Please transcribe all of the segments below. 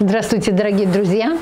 Здравствуйте, дорогие друзья!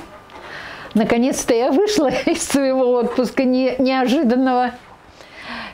Наконец-то я вышла из своего отпуска не, неожиданного.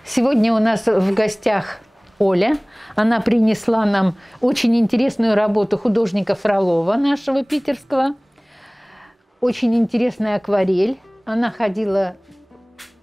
Сегодня у нас в гостях Оля. Она принесла нам очень интересную работу художника Фролова, нашего питерского. Очень интересная акварель. Она ходила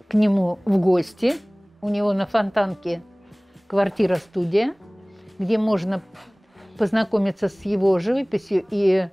к нему в гости. У него на Фонтанке квартира-студия, где можно познакомиться с его живописью и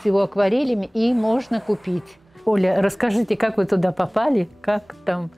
с его акварелями, и можно купить. Оля, расскажите, как вы туда попали, как там,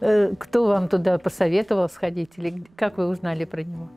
э, кто вам туда посоветовал сходить, или как вы узнали про него?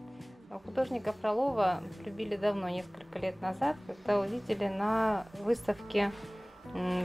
Художника Фролова любили давно, несколько лет назад, когда увидели на выставке,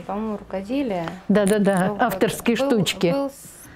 по-моему, рукоделия. Да-да-да, авторские был, штучки. Был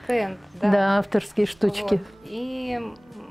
стенд, да. Да, авторские штучки. Вот. И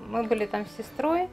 мы были там с сестрой,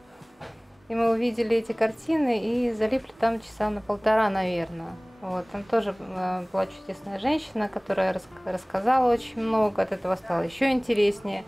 и мы увидели эти картины и залипли там часа на полтора, наверное. Вот, там тоже э, была чудесная женщина, которая рас рассказала очень много, от этого стало еще интереснее.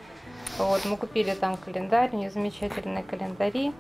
Вот, мы купили там календарь, у нее замечательные календари,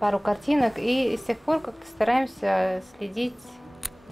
пару картинок, и с тех пор как-то стараемся следить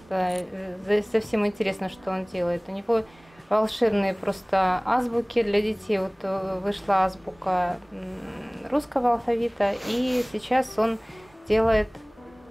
да, за, за всем интересно, что он делает. У него волшебные просто азбуки для детей. Вот э, вышла азбука русского алфавита, и сейчас он делает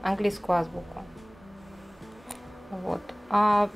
английскую азбуку. Вот. А,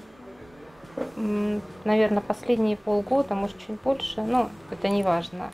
наверное, последние полгода, может, чуть больше, ну, это не важно,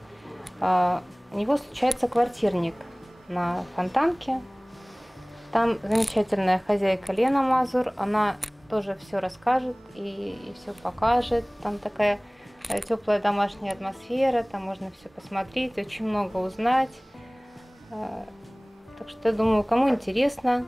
а, у него случается квартирник на Фонтанке. Там замечательная хозяйка Лена Мазур, она тоже все расскажет и, и все покажет. Там такая э, теплая домашняя атмосфера, там можно все посмотреть, очень много узнать. Э, так что я думаю, кому интересно,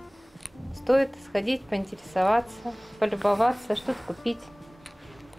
стоит сходить, поинтересоваться, полюбоваться, что-то купить.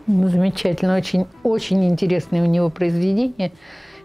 Ну, замечательно, очень, очень интересные у него произведения.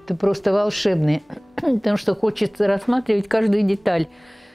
Это просто волшебные, потому что хочется рассматривать каждую деталь.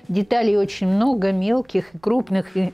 Деталей очень много, мелких и крупных, и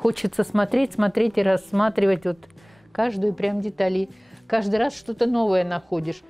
хочется смотреть, смотреть и рассматривать вот каждую прям деталь. И каждый раз что-то новое находишь.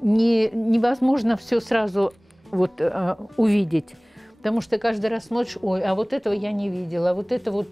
Не, невозможно все сразу вот, э, увидеть, потому что каждый раз смотришь, ой, а вот этого я не видела, а вот это вот,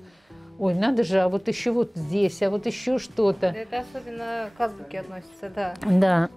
ой, надо же, а вот еще вот здесь, а вот еще что-то. Это особенно к азбуке относится, да. Да.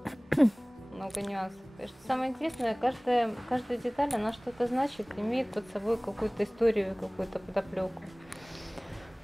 Много нюансов. Что самое интересное, каждая, каждая деталь, она что-то значит, имеет под собой какую-то историю, какую-то подоплеку.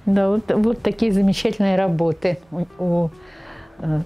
Да, вот, вот такие замечательные работы у, э,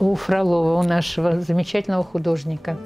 у Фролова, у нашего замечательного художника.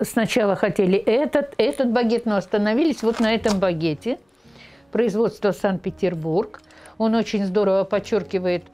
Сначала хотели этот, этот багет, но остановились вот на этом багете. Производство Санкт-Петербург. Он очень здорово подчеркивает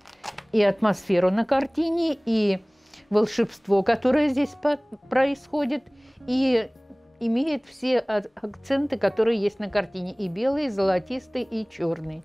и атмосферу на картине, и волшебство, которое здесь происходит, и имеет все акценты, которые есть на картине, и белый, и золотистый, и черный.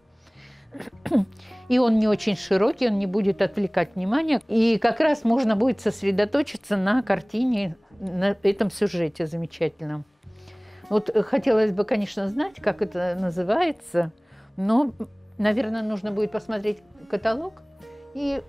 И он не очень широкий, он не будет отвлекать внимание. И как раз можно будет сосредоточиться на картине, на этом сюжете замечательном. Вот хотелось бы, конечно, знать, как это называется, но, наверное, нужно будет посмотреть каталог, и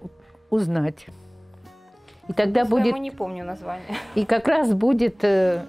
узнать. И тогда Я будет... не помню название. И как раз будет э,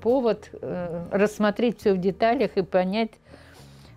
повод э, рассмотреть все в деталях и понять,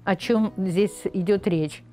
о чем здесь идет речь.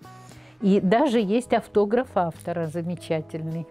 И даже есть автограф автора замечательный.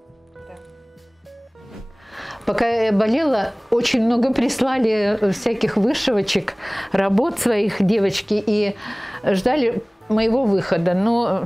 Пока я болела, очень много прислали всяких вышивочек, работ своих девочки и ждали моего выхода. Но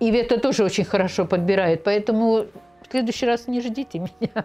Ивета тоже очень хорошо подбирает, поэтому в следующий раз не ждите меня.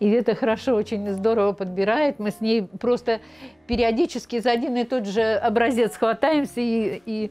Ивета хорошо, очень здорово подбирает. Мы с ней просто периодически за один и тот же образец хватаемся и, и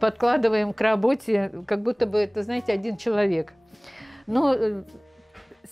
подкладываем к работе, как будто бы это, знаете, один человек. Но э,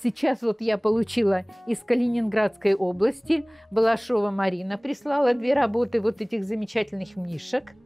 сейчас вот я получила из Калининградской области, Балашова Марина прислала две работы вот этих замечательных мишек –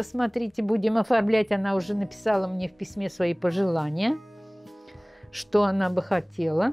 Посмотрите, будем оформлять. Она уже написала мне в письме свои пожелания, что она бы хотела.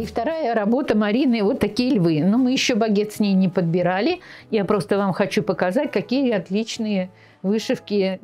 И вторая работа Марины – вот такие львы. Но мы еще багет с ней не подбирали. Я просто вам хочу показать, какие отличные вышивки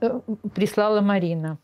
э, прислала Марина.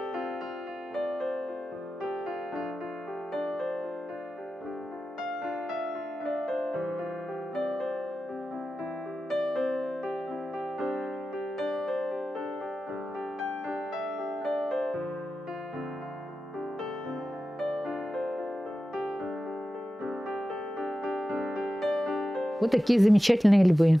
Вот такие замечательные львы.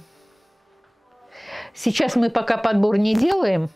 Сейчас мы пока подбор не делаем.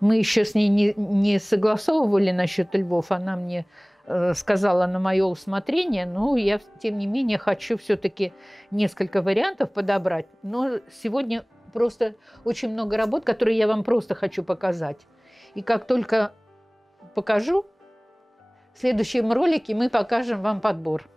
Мы еще с ней не, не согласовывали насчет львов. Она мне э, сказала на мое усмотрение. Но я, тем не менее, хочу все-таки несколько вариантов подобрать. Но сегодня просто очень много работ, которые я вам просто хочу показать. И как только покажу, в следующем ролике мы покажем вам подбор.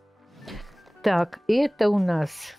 Так, это у нас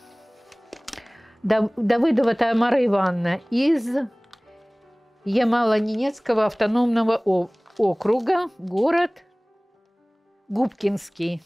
Давыдова Тамара Ивановна из Ямало-Ненецкого автономного округа, город Губкинский.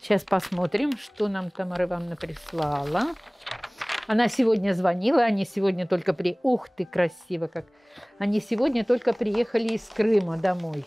Сейчас посмотрим, что нам Тамара Ивановна прислала. Она сегодня звонила, они сегодня только при... Ух ты, красиво как! Они сегодня только приехали из Крыма домой.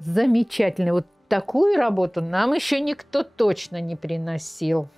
Замечательно. Вот такую работу нам еще никто точно не приносил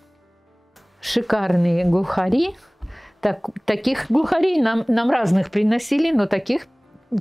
шикарные глухари. Так, таких глухарей нам, нам разных приносили, но таких,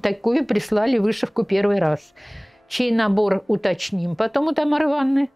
такую прислали вышивку первый раз. Чей набор уточним потом у Тамары Ивановны.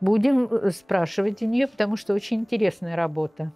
Будем э, спрашивать у нее, потому что очень интересная работа.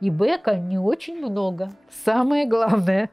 И бека не очень много. Самое главное.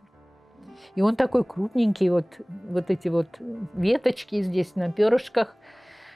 И он такой крупненький, вот, вот эти вот веточки здесь на перышках –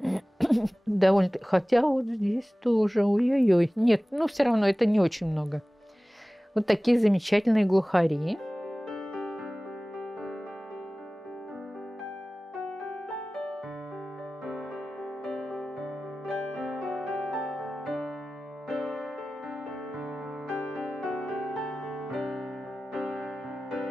довольно... Хотя вот здесь тоже, ой-ой-ой. Нет, ну все равно это не очень много. Вот такие замечательные глухари.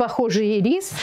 Похожий рис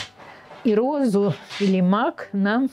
и розу или мак нам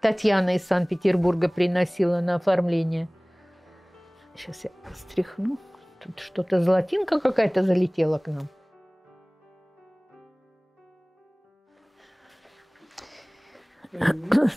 Татьяна из Санкт-Петербурга приносила на оформление. Сейчас я стряхну. Тут что-то золотинка какая-то залетела к нам.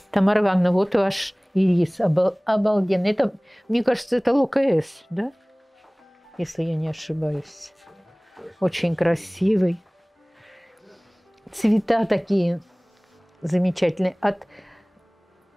Тамара Ивановна, вот ваш ирис обал, обалденный. Это, мне кажется, это ЛКС, да? Если я не ошибаюсь. Очень красивый цвета такие замечательные. От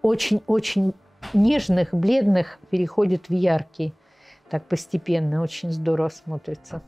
очень-очень нежных, бледных переходит в яркий. Так постепенно, очень здорово смотрится.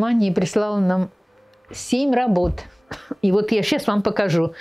Германии прислала нам семь работ. И вот я сейчас вам покажу.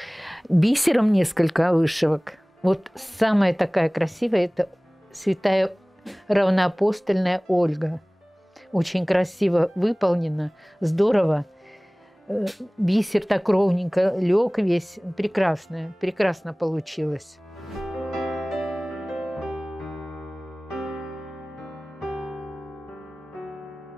Бисером несколько вышивок. Вот самая такая красивая – это святая равноапостольная Ольга. Очень красиво выполнена, здорово. Э, бисер так ровненько лег весь. Прекрасно, прекрасно получилось.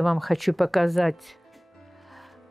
Я вам хочу показать.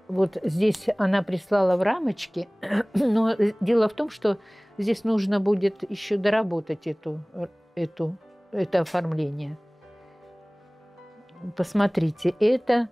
Вот здесь она прислала в рамочке, но дело в том, что здесь нужно будет еще доработать эту, эту это оформление. Посмотрите, это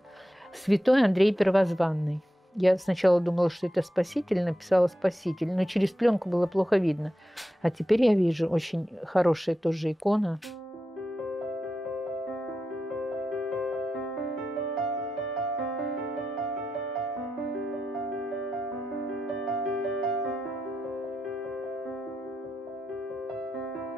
святой Андрей Первозванный. Я сначала думала, что это Спаситель, написала Спаситель, но через пленку было плохо видно. А теперь я вижу очень хорошая тоже икона.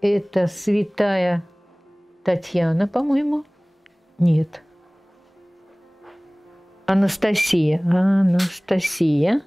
Это святая Татьяна, по-моему. Нет. Анастасия. Анастасия.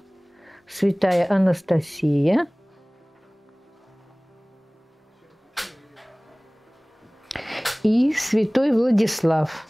Святая Анастасия. И святой Владислав.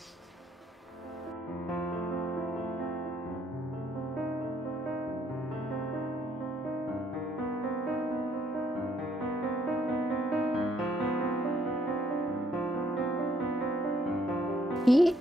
И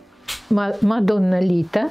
Мадонна Лита.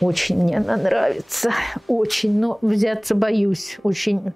Очень мне она нравится. Очень. Но взяться боюсь. Очень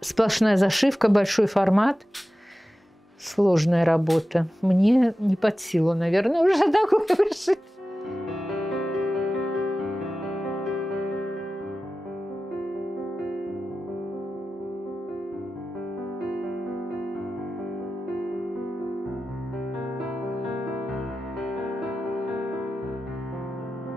сплошная зашивка, большой формат. Сложная работа. Мне не под силу, наверное, уже такое вышить.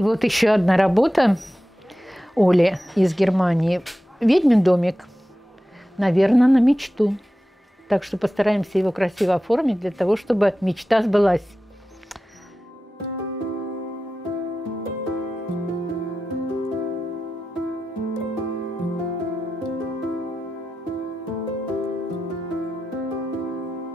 И вот еще одна работа Оли из Германии. «Ведьмин домик». Наверное, на мечту. Так что постараемся его красиво оформить для того, чтобы мечта сбылась.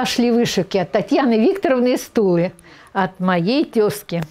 Пошли вышивки от Татьяны Викторовны из Тулы, от моей тезки.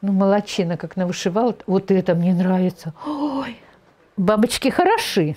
Ну, молодчина, как навышивала. Вот это мне нравится. Ой, бабочки хороши.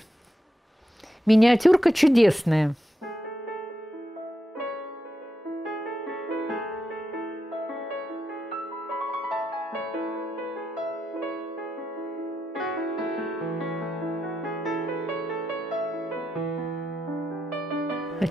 Миниатюрка чудесная.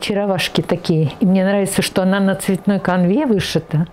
Очаровашки такие. И мне нравится, что она на цветной конве вышита,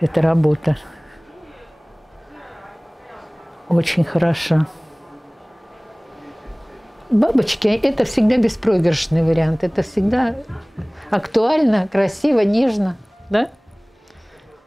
эта работа. Очень хороша. Бабочки – это всегда беспроигрышный вариант. Это всегда актуально, красиво, нежно. Да?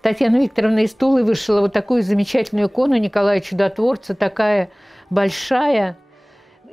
Татьяна Викторовна из Тулы вышла вот такую замечательную икону Николая Чудотворца, такая большая.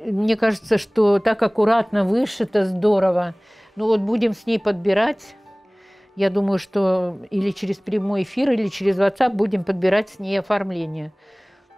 Мне кажется, что так аккуратно вышито, здорово. Ну вот будем с ней подбирать. Я думаю, что или через прямой эфир, или через WhatsApp будем подбирать с ней оформление.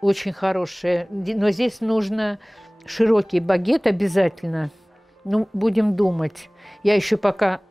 очень хорошие. Но здесь нужно широкий багет обязательно. Ну, будем думать. Я еще пока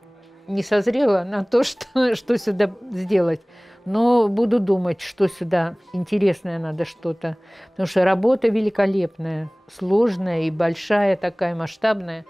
не созрела на то, что, что сюда сделать. Но буду думать, что сюда интересное надо что-то. Потому что работа великолепная, сложная и большая, такая масштабная.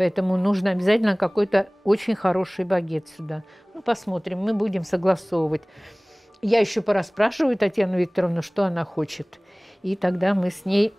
Поэтому нужно обязательно какой-то очень хороший багет сюда. Ну, посмотрим, мы будем согласовывать. Я еще пораспрашиваю Татьяну Викторовну, что она хочет. И тогда мы с ней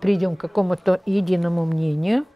придем к какому-то единому мнению.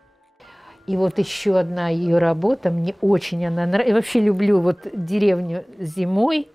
И вот еще одна ее работа, мне очень она нравится. Я вообще люблю вот деревню зимой,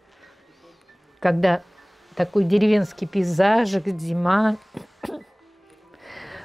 когда такой деревенский пейзажик, зима.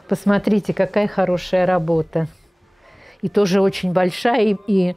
Посмотрите, какая хорошая работа. И тоже очень большая, и, и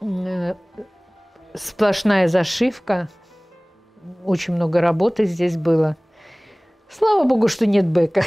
э, сплошная зашивка. Очень много работы здесь было. Слава богу, что нет бэка.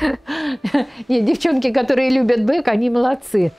Нет, девчонки, которые любят бэк, они молодцы.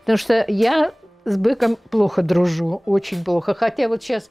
Потому что я с бэком плохо дружу, очень плохо. Хотя вот сейчас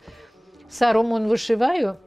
сарумон вышиваю,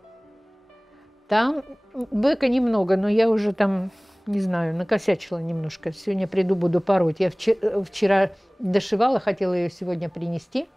там бэка немного, но я уже там, не знаю, накосячила немножко. Сегодня приду, буду пороть. Я вчера, вчера дошивала, хотела ее сегодня принести.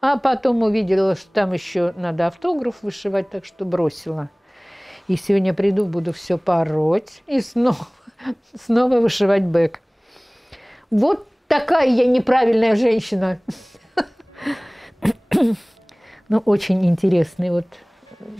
А потом увидела, что там еще надо автограф вышивать, так что бросила. И сегодня приду, буду все пороть и снова, снова вышивать бэк. Вот такая я неправильная женщина. Ну, очень интересный вот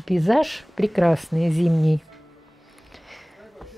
пейзаж, прекрасный, зимний.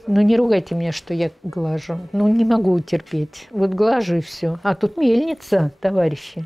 Ну, не ругайте меня, что я глажу. Ну, не могу терпеть. Вот глажу и все. А тут мельница, товарищи.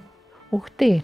Ух ты!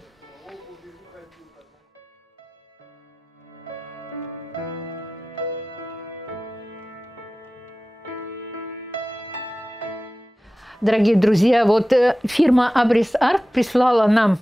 Дорогие друзья, вот э, фирма Абрис Арт прислала нам,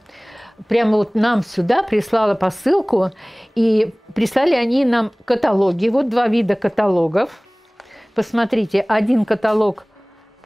прямо вот нам сюда прислала посылку, и прислали они нам каталоги, вот два вида каталогов. Посмотрите, один каталог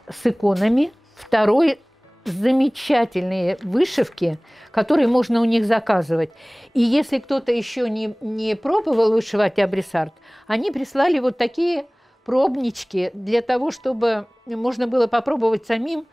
с иконами, второй замечательные вышивки, которые можно у них заказывать. И если кто-то еще не, не пробовал вышивать абрисарт, они прислали вот такие пробнички для того, чтобы можно было попробовать самим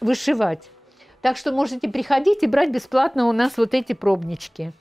вышивать. Так что можете приходить и брать бесплатно у нас вот эти пробнички.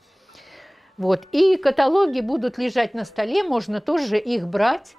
Вот. И каталоги будут лежать на столе, можно тоже их брать,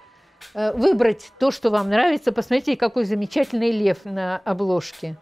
выбрать то, что вам нравится. Посмотрите, какой замечательный лев на обложке.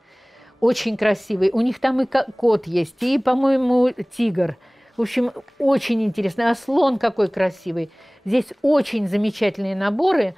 Очень красивый. У них там и кот есть, и, по-моему, тигр. В общем, очень интересно. А слон какой красивый. Здесь очень замечательные наборы.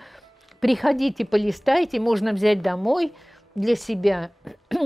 Приходите, полистайте, можно взять домой для себя,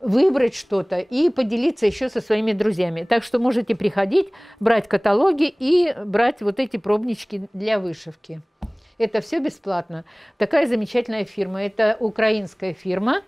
выбрать что-то и поделиться еще со своими друзьями. Так что можете приходить, брать каталоги и брать вот эти пробнички для вышивки. Это все бесплатно. Такая замечательная фирма. Это украинская фирма.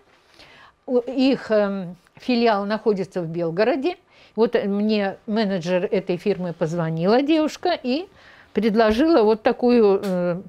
Их эм, филиал находится в Белгороде. Вот мне менеджер этой фирмы позвонила, девушка, и предложила вот такую э,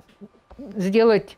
сделать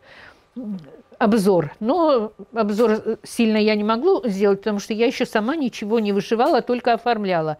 обзор. Но обзор сильно я не могу сделать, потому что я еще сама ничего не вышивала, только оформляла.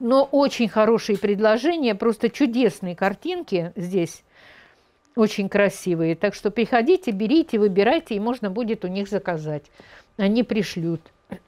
Но очень хорошие предложения, просто чудесные картинки здесь, очень красивые. Так что приходите, берите, выбирайте, и можно будет у них заказать. Они пришлют.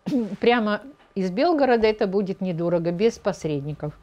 Прямо из Белгорода это будет недорого, без посредников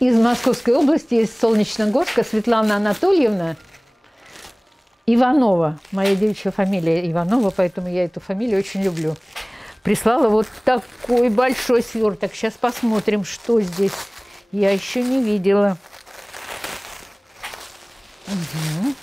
из Московской области, из Солнечногорска, Светлана Анатольевна Иванова. Моя девичья фамилия Иванова, поэтому я эту фамилию очень люблю. Прислала вот такой большой сверток. Сейчас посмотрим, что здесь. Я еще не видела.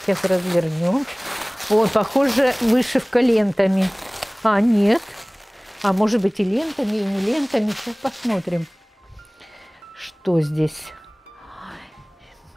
Сейчас развернем. Вот, похоже, вышивка лентами. А, нет. А может быть и лентами, и не лентами. Сейчас посмотрим. Что здесь?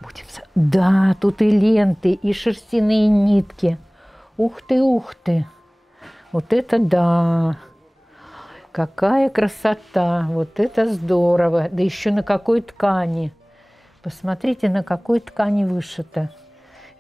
Будем... Да, тут и ленты, и шерстяные нитки. Ух ты, ух ты. Вот это да. Какая красота. Вот это здорово. Да еще на какой ткани. Посмотрите, на какой ткани вышито.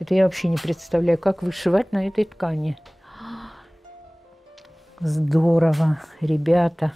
Это я вообще не представляю, как вышивать на этой ткани. Здорово, ребята.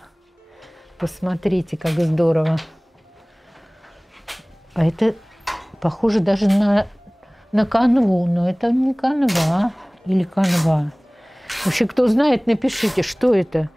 Посмотрите, как здорово. А это похоже даже на, на канву, но это не канва или канва. Вообще, кто знает, напишите, что это.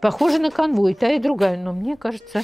Похоже на канву, и та, и другая, но мне кажется...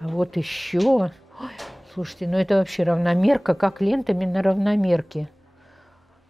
А вот еще... Ой, слушайте, ну это вообще равномерка, как лентами на равномерке.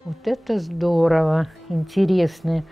Вот это здорово, интересно.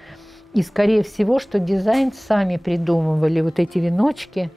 И, скорее всего, что дизайн сами придумывали, вот эти веночки.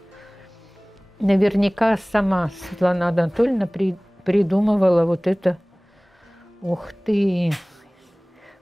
Наверняка сама Светлана Анатольевна при, придумывала вот это. Ух ты,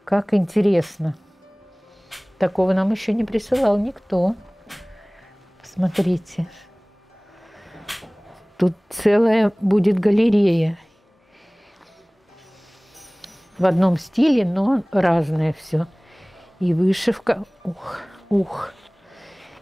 как интересно. Такого нам еще не присылал никто. Посмотрите. Тут целая будет галерея в одном стиле, но разное все. И вышивка, ух, ух.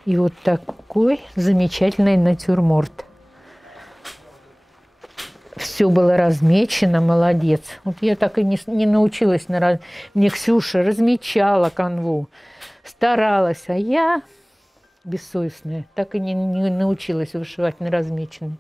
И вот такой замечательный натюрморт. Все было размечено, молодец. Вот я так и не, не научилась. На раз... Мне Ксюша размечала канву, старалась, а я бессовестная, так и не, не научилась вышивать на размеченной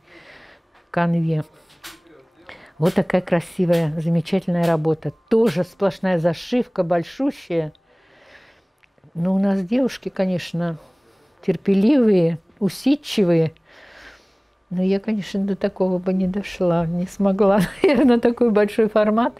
канве. Вот такая красивая, замечательная работа. Тоже сплошная зашивка, большущая. Но у нас девушки, конечно, терпеливые, усидчивые. Но я, конечно, до такого бы не дошла, не смогла, наверное, такой большой формат,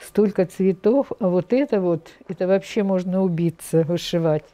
столько цветов. А вот это вот, это вообще можно убиться, вышивать.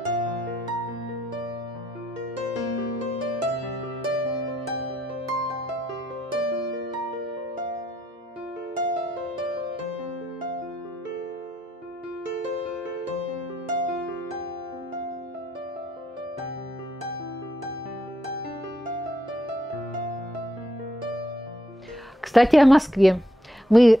Кстати, о Москве. Мы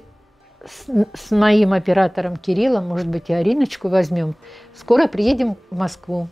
с, с моим оператором Кириллом, может быть, и Ариночку возьмем, скоро приедем в Москву.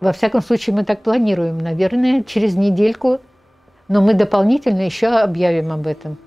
Во всяком случае, мы так планируем. Наверное, через недельку, но мы дополнительно еще объявим об этом.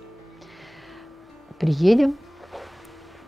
Приедем,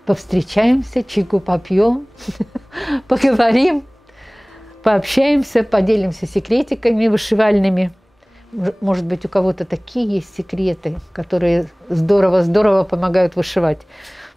повстречаемся, чайку попьем, поговорим, пообщаемся, поделимся секретиками вышивальными. Может быть, у кого-то такие есть секреты, которые здорово-здорово помогают вышивать.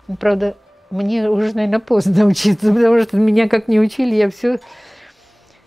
Ну, правда, мне уже, наверное, поздно учиться, потому что меня как не учили, я все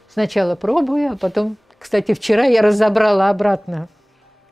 сначала пробую, а потом, кстати, вчера я разобрала обратно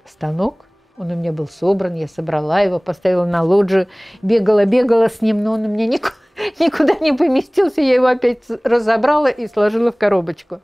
станок, он у меня был собран, я собрала его, поставила на лоджию, бегала-бегала с ним, но он у меня никуда, никуда не поместился, я его опять разобрала и сложила в коробочку.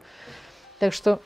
Так что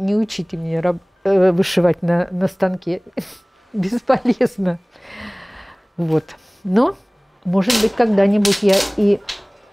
не учите меня э, вышивать на, на станке, бесполезно. Вот. Но, может быть, когда-нибудь я и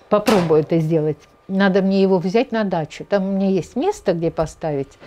попробую это сделать. Надо мне его взять на дачу. Там у меня есть место, где поставить.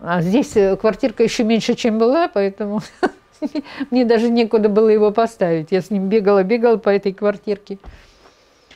А здесь э, квартирка еще меньше, чем была, поэтому мне даже некуда было его поставить. Я с ним бегала, бегала по этой квартирке.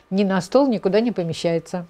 Ни на стол никуда не помещается.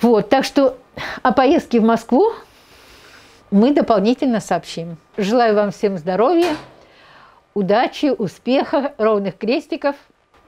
Вот, так что о поездке в Москву мы дополнительно сообщим. Желаю вам всем здоровья, удачи, успеха, ровных крестиков.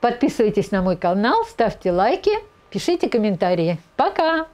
Подписывайтесь на мой канал, ставьте лайки, пишите комментарии. Пока!